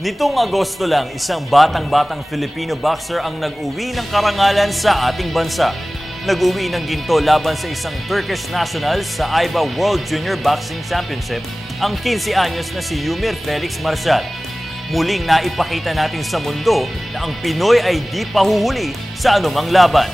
Nitong Agosto lang, isang batang-batang Filipino boxer ang nag-uwi ng karangalan sa ating bansa. Nag-uwi ng ginto laban sa isang Turkish national sa AIBA World Junior Boxing Championship ang 15 anyos na si Yumir Felix Marcial. Muling naipakita natin sa mundo na ang Pinoy ay di pahuhuli sa anumang laban.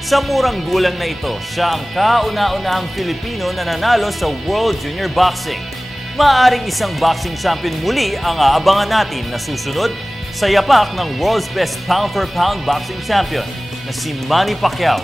Sa murang gulang na ito, siya ang kauna-unahang Filipino na nanalo sa World Junior Boxing. Maaring isang boxing champion muli ang aabangan natin na susunod sa yapak ng World's Best Pound for Pound Boxing Champion na si Manny Pacquiao.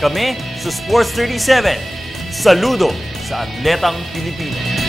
Kami sa Sports 37, saludo sa atletang Pilipino.